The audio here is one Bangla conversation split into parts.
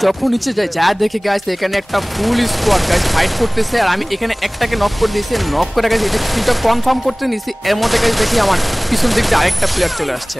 যখন নিচে যাই যা দেখে গাইস এখানে একটা ফুল স্কোয়াড গাইস ফাইট করতেছে। আর আমি এখানে একটাকে নক করে দিয়েছি নক করে গাইস এটা কিলটা কনফার্ম করতে নিয়েছি। এর মধ্যে গাইস দেখি আমার পিছন দিক দিয়ে আরেকটা প্লেয়ার চলে আসছে।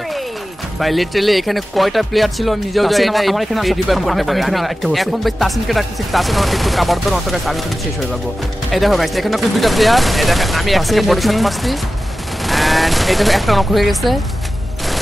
ভাই লিটারালি এখানে কয়টা প্লেয়ার ছিল আমি নিজেও জানি না এই রিভাইভ করতে পারি। এখানে ভাই তাসিনকে ডাকতেছি তাসিন আমাকে একটু কাবার দাও অত গাইস আমি কিন্তু শেষ হয়ে যাব। এই দেখো গাইস এখানে দুইটা প্লেয়ার এই দেখো আমি তাসিন, বডি শট মারছি। এন্ড এই দেখো একটা নক হয়ে গেছে।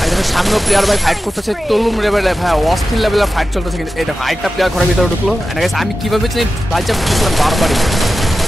আর দেখো সামনে প্লেয়ার ভাই ফাইট করতেছে। তলুম লেভেলে ভাই অস্থির লেভেলে ফাইট চলতেছে কিন্তু দেখো আরেকটা প্লেয়ার ঘরের ভিতরে ঢুকলো। গাইস আমি কীভাবে চিনি ভাই চাপ করছিলাম বারবারই।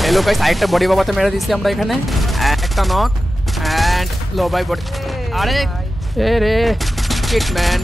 এলো গাইস আরেকটা বডি বাবাতে মেরে দিছি আমরা এখানে। একটা নক এন্ড লো ভাই বডি আরে এ রে। কিট ম্যান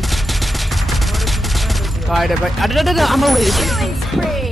ভাই রে ভাই আরে আমরা উড়ে গেছি।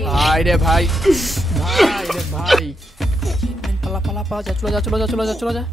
ভাই রে ভাই ভাই রে ভাই। পালা পালা পালা যা চলে যা চলে যা চলে যা চলে যা।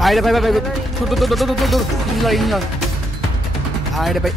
ভাই রে ভাই ভাই ভাই ভাই, দূর দূর দূর দূর ভাই রে ভাই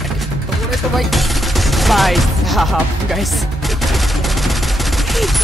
ওরে তো ভাই। ভাই গাইস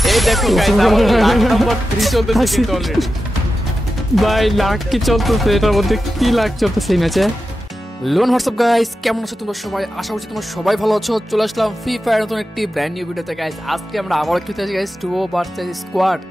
এই দেখো গাইস আমার লাখ নাম্বার 3 চলতেছে কিন্তু অলরেডি ভাই লাখ কি চলতেছে? এটার মধ্যে কি লাখ চলতেছে এই ম্যাচে লোন হোয়াটসঅ্যাপ গাইস কেমন আছো তোমরা সবাই? আশা করছি তোমরা সবাই ভালো আছো। চলে আসলাম ফ্রি ফায়ার নতুন একটি ব্র্যান্ড নিউ ভিডিওতে গাইস আজকে আমরা আবার খেলতে আছি guys duo versus squad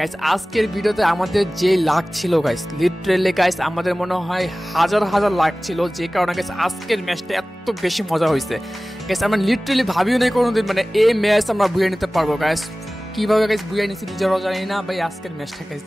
guys আজকের ভিডিওতে আমাদের যে লাখ ছিল গাইস লিটারেলি গাইস আমাদের মনে হয় হাজার হাজার লাখ ছিল, যে কারণে গাইস আজকের ম্যাচটা এত বেশি মজা হয়েছে। গাইস আমরা লিটারেলি ভাবিও নেই কোনোদিন মানে এই ম্যাচ আমরা বুঝে নিতে পারব গাইস কীভাবে গাইস বুঝে নিছি নিজেরাও জানি না, ভাই, আজকের ম্যাচটা গাইস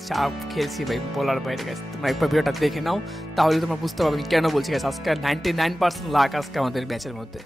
খেলছি, ভাই, বলার বাইরে গাইস তোমরা একবার ভিডিওটা দেখে নাও, তাহলে তোমরা বুঝতে পারবে কেন বলছি গাইস আজকে নাইনটি নাইন পার্সেন্ট লাখ আজকে আমাদের ম্যাচের মধ্যে।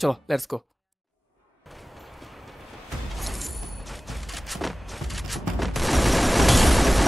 চলো let's go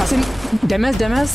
Tasin damage damage.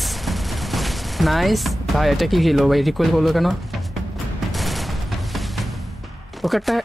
Nice. ভাই এটা কি ছিল ভাই রিকোয়েল করল কেন? ওকে একটা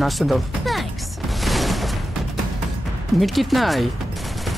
নাচতে দাও মিড কিট নাই।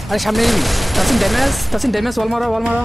আরে সামনে enemy Tasin damage. Tasin damage. Wall মারা ওয়াল মারা।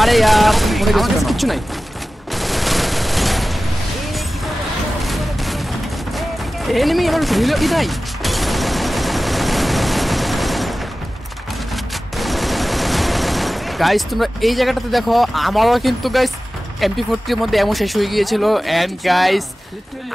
আরে মরে আমার গেছে কাছে নাই। এনিমি আমার রিলো ই নাই? গাইস তোমরা এই জায়গাটাতে দেখো, আমারও কিন্তু গাইস এমপি ফোরটির মধ্যে এমন শেষ হয়ে গিয়েছিল। এন্ড গাইস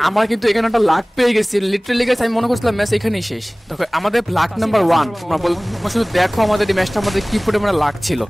আমার কিন্তু এখানে একটা লাক পেয়ে গেছি। লিটারালি গাইস আমি মনে করছিলাম ম্যাচ এখানেই শেষ। দেখো, আমাদের লাক নাম্বার ওয়ান তোমরা বল তোমরা শুধু দেখো আমাদের এই ম্যাচটার মধ্যে কি পরিমাণে লাক ছিল।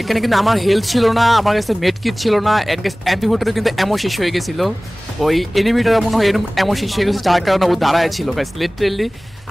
এখানে কিন্তু আমার হেলথ ছিল না আমার কাছে মেড কিট ছিল না গাইস কিন্তু এমন শেষ হয়ে গেছিল। ওই এনিমিটার মনে হয় এমন শেষ হয়ে গেছে যার কারণে ও দাঁড়ায় ছিল। গাইস লিটারালি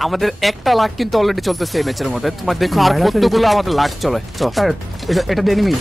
আমাদের একটা লাখ কিন্তু অলরেডি চলতেছে এই ম্যাচের মধ্যে। তোমার দেখো আর কতগুলো আমাদের লাখ চলে। চল। এটা এটা এনিমি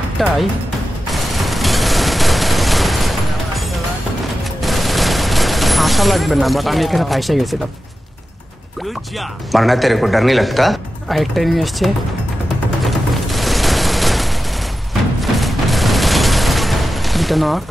একটাই। আশা লাগবে না বাট আমি এখানে ফাইসে গেছিলাম। मरना तेरे को डर नहीं लगता আরেকটা এনিমি আসছে দুটো নক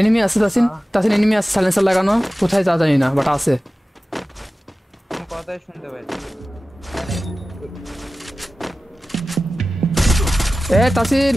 এনিমি আছে তাসিন তাসিন এনিমি আছে সাইলেন্সার লাগানো কোথায় তা জানি না বাট আছে কথাই শুনতে পাই এ তাসিন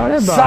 আরে বাবা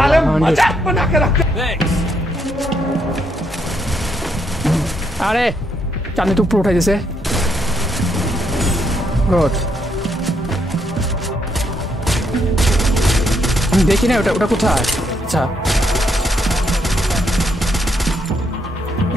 আরে চাঁদনি তো উপরে উঠাই আমি দেখি না ওটা ওটা কোথায়? আচ্ছা।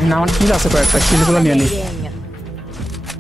না আমার কিল আছে কয়েকটা কিলগুলো নিয়ে নি।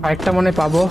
আরেকটা মনে পাবো।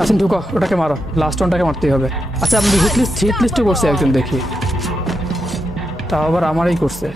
আচ্ছা ঢুকো ওটাকে মারো। লাস্ট ওয়ানটাকে মারতেই হবে। আচ্ছা আমি হিট লিস্ট হিট লিস্টও করছে একজন দেখি। তাও আবার আমারই করছে।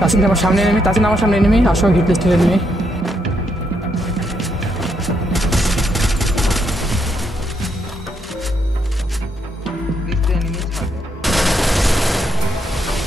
তাসিন আমার সামনে এনেমি তাসিন আমার সামনে এনেমি আসো হিট লিস্টের এনেমি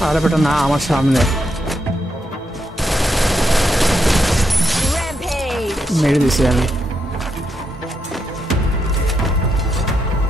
আরে বেটা না আমার সামনে। মেরে দিয়েছি আমি।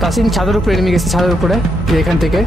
তাসিম ছাদের উপরে নেমে গেছে ছাদের উপরে এখান থেকে।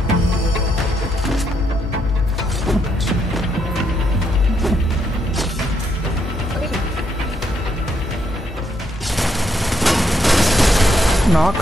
নক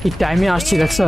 কি টাইমে আসছি দেখছ?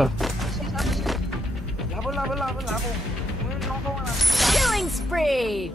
Killing spree!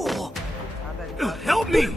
Oh! Killing spree!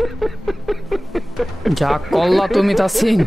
যা করলা তুমি তাসিন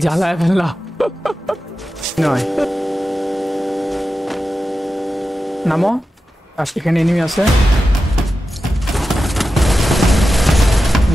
জ্বালায় ফেললা। নয়। নামো। আর এখানে এনিমি আছে।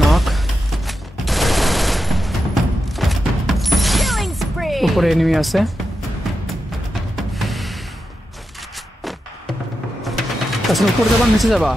নক! উপরে এনিমি আছে। তাছাড়া উপরে যাবা নিচে যাবা।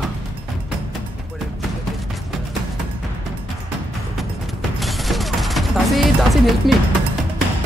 তাসি তাসি হেল্প মি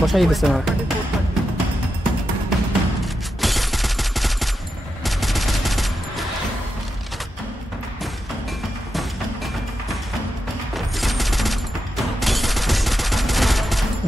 বসাই দিতেছে আমার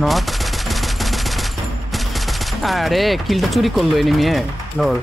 নক আরে কিলটা চুরি করল এনিমি লল।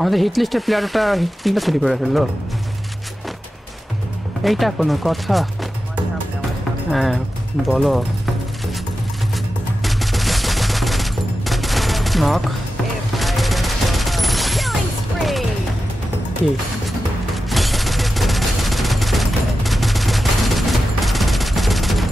আমাদের হিট লিস্টের প্লেয়ারটা কিলটা চুরি করে ফেলল এইটা কোনো কথা। আমার সামনে আমার সামনে হ্যাঁ বলো। নক এ ভাই এরা কথা Killing spree! কি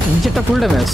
নিচেরটা ফুল ড্যামেজ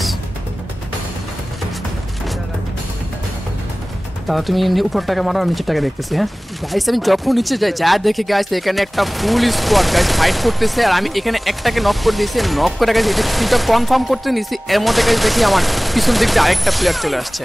তাহলে তুমি উপরটাকে মারো আর নিচেরটাকে দেখতেছি হ্যাঁ? গাইস আমি যখন নিচে যাই যা দেখে গাইস এখানে একটা ফুল স্কোয়াড গাইস ফাইট করতেছে আর আমি এখানে একটাকে নক করে দিয়েছি নক করে গাইস এটা কিলটা কনফার্ম করতে নিছি এর মধ্যে গাইস দেখি আমার পিছন দিক দিয়ে আরেকটা প্লেয়ার চলে আসছে।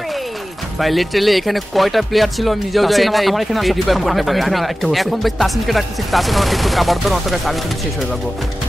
ভাই লিটারালি এখানে কয়টা প্লেয়ার ছিল আমি নিজেও জানি না আমার- এখানে রিভাইভ করতে পারি। এখন ভাই তাসিনকে ডাকতেছি তাসিন আমাকে একটু কাবার দাও অত গাছ আমি কিন্তু শেষ হয়ে যাব।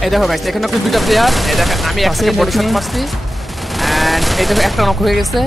এই দেখো গাইস এখানে দুইটা প্লেয়ার এই দেখেন আমি তাসিন, বডি শট মারছি এন্ড এই দেখো একটা নক হয়ে গেছে।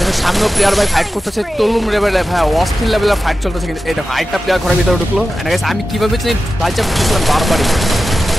দেখো সামনেও প্লেয়ার ভাই ফাইট করতেছে। তলুম লেভেলে ভাই অস্থির লেভেলে ফাইট চলতেছে কিন্তু দেখো আরেকটা প্লেয়ার ঘরের ভিতরে ঢুকলো। গাইস আমি কীভাবে চাই বাচ্চা করতেছিলাম বারবারই।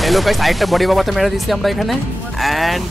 এলো গাইস আরেকটা বডি বাবাতে মেরে দিছি আমরা এখানে। এন্ড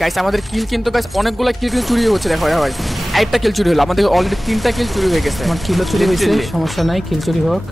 গাইস আমাদের কিল কিন্তু গাইস অনেকগুলো কিল কিন্তু চুরি হচ্ছে দেখো গাইস একটা কিল চুরি হলো আমাদের অলরেডি তিনটা কিল চুরি হয়ে গেছে। আমার কিলো চুরি হয়েছে। সমস্যা নাই কিল চুরি হোক।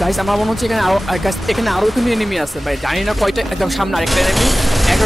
গাইস আমার মনে হচ্ছে এখানে আরও গাইস এখানে আরও কিন্তু এনিমি আছে ভাই জানি না কয়টা একদম সামনে আরেকটা এনিমি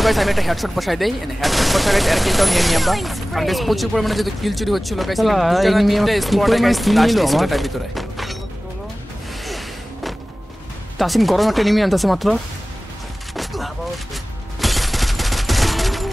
গাইস আমি একটা হেডশট বসাই দেই হেডশট বসাই গাইস এর কিলটাও নিয়ে নিই আমরা। কারণ গাইস প্রচুর পরিমাণে যেহেতু কিল চুরি হচ্ছিল গাইস আমার কি পরিমাণে নিলো আমার? ভিতরে। তাসিন গরম একটা এনিমি আনতেছে মাত্র।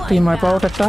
টিম আউট একটা।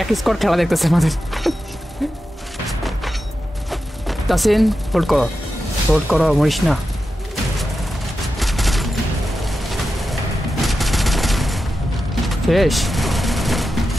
এক স্কোয়াড খেলা দেখতেছে আমাদের। তাসিন হোল্ড করো। হোল্ড করো মরিস না। শেষ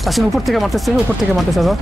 তাসিন উপর থেকে মারতেছে উপর থেকে মারতেছে আবার!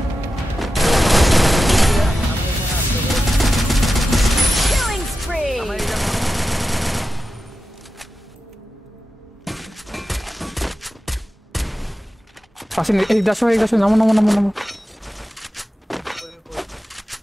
তাসিন এই দাসো এই দাসো নামো নামো নামো নামো।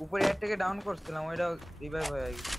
উপরে একটাকে ডাউন করছিলাম ওইটা রিভাইভ হয়ে গেছে।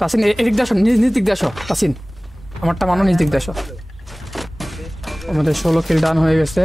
তাসিন এদিক দাসো নিজ নিজ দিক দাসো তাসিন আমারটা মানো নিজ দিক দাসো আমাদের ষোলো কিল ডান হয়ে গেছে।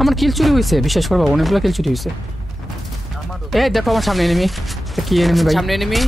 আমার কিল চুরি হয়েছে বিশেষ করে অনেকগুলো কিল চুরি হয়েছে এই দেখো আমার সামনে এনিমি কি এনিমি ভাই? সামনে এনিমি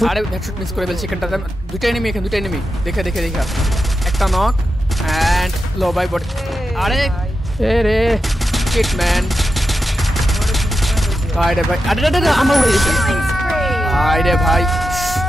ফুল আরে হেডশট মিস করে ফেলছি এখানটাতে দুটো এনিমি এখানে দুটো এনিমি দেখে দেখে দেখে। একটা নক এন্ড লো বাই বট আরে এ রে। কিট ম্যান ভাই রে ভাই। আরে আরে, আরে আমার উড়ে গেছে। ভাই রে ভাই।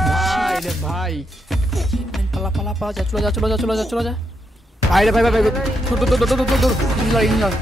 ভাই রে ভাই। পালা পালা পালা যা চলো যা চলো যা চলো যা চলো যা। ভাই রে ভাই ভাই ভাই দূর দূর দূর দূর দূর দূর ইনলার ইনলার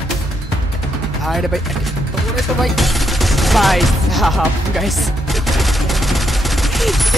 ভাই রে ভাই ওরে তো ভাই। ভাই গাইস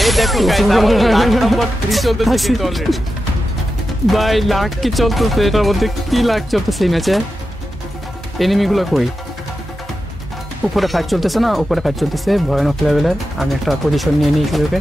এই দেখো গাইস আমার লাখ নাম্বার 3 চলতেছে কিন্তু অলরেডি ভাই লাখ কি চলতেছে? এটার মধ্যে কি লাখ চলতেছে এই ম্যাচে? এনিমিগুলো কই? উপরে ফাইট চলতেছে না? উপরে ফাইট চলতেছে। ভয়ানক লেভেলের আমি একটা পজিশন নিয়ে নিই সেটাকে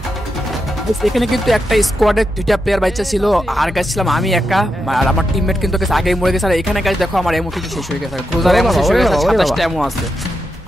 এখানে কিন্তু একটা স্কোয়াডের দুইটা প্লেয়ার বাইচা ছিল। আর গাছ ছিলাম আমি একা আর আমার টিমমেট কিন্তু আগে আগেই মরে গেছে। আর এখানে গাছ দেখো আমার এমো কিন্তু শেষ হয়ে গেছে। ক্রোজার এমন এমো শেষ হয়ে গেছে সাতাশটা। এমো আছে।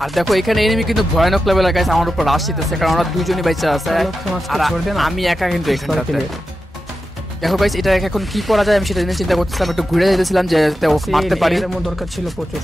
আর দেখো এখানে এনিমি কিন্তু ভয়ানক লেভেলের গাছ আমার উপর রাশ দিতেছে কারণ ওরা দুজনই বাইচা আছে। আর। আমি একা কিন্তু এখানটাতে। দেখো গাইস এটা এখন কি করা যায় আমি সেটা নিয়ে চিন্তা করতেছিলাম একটু ঘুরে যেতেছিলাম যে যাতে ওকে মারতে পারি। মধ্যে দরকার ছিল প্রচুর।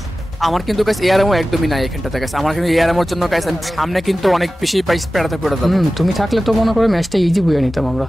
আমার কিন্তু গাইস এআরএমও একদমই নাই এখানটাতে গাইস আমার কিন্তু এআরএমওর জন্য গাইস আমি সামনে কিন্তু অনেক বেশি প্রাইস পেড়াতে পড়ে যাব। হুম তুমি থাকলে তো মনে করে ম্যাচটা ইজি বুয়ে নিতাম আমরা।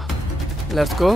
লেটস গো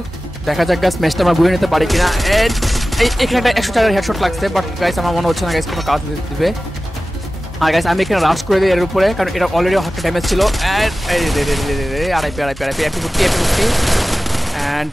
দেখা যাক গাইস ম্যাচটা আমরা বুঝে নিতে পারি কিনা। এই এখানে একটা একশো টাকার হেডশট লাগছে বাট গাইস আমার মনে হচ্ছে না গাইস কোনো কাজ দিতে দিবে। আর গাইস আমি এখানে রাশ করে দিই এর উপরে কারণ এটা অলরেডি হাতে ড্যামেজ ছিল। অ্যান্ড এই রে রে রে রে রে আড়াইপি আড়াইপি আড়াইপি এপি ফুটকি এপি ফুটকি অ্যান্ড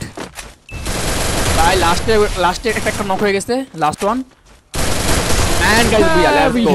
ভাই লাস্টে লাস্টে একটা একটা নক হয়ে গেছে last one and guys booyah let's go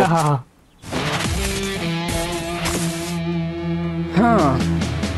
হ্যাঁ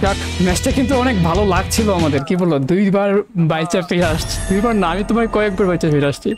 যাক ম্যাচটা কিন্তু অনেক ভালো লাগছিল আমাদের কি বলো দুইবার বাইচা ফিরে আসছি। দুইবার না আমি তোমার কয়েকবার বাইচা ফিরে আসছি।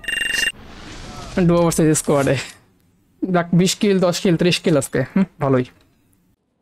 ডু ওভার্সেস স্কোয়াডে যাক বিশ কিল দশ কিল ত্রিশ কিল আজকে। হুম, ভালোই।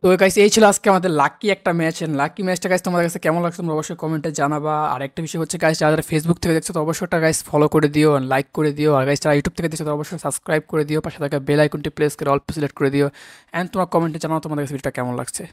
তো গাইস এই ছিল আজকে আমাদের লাকি একটা ম্যাচ লাকি ম্যাচটা গাইস তোমাদের কাছে কেমন লাগছে তোমরা অবশ্যই কমেন্টে জানাবা। আর একটা বিষয় হচ্ছে গাইস যারা ফেসবুক থেকে দেখছ, তো অবশ্যই একটা গাইস ফলো করে দিও লাইক করে দিও। আর গাইস যারা ইউটিউব থেকে দেখছ, তো অবশ্যই সাবস্ক্রাইব করে দিও। পাশে থাকা বেল আইকনটি প্রেস করে, অল্প সিলেক্ট করে দিও। অ্যান্ড তোমার কমেন্টে জানাও তোমাদের কাছে ভিডিওটা কেমন লাগছে।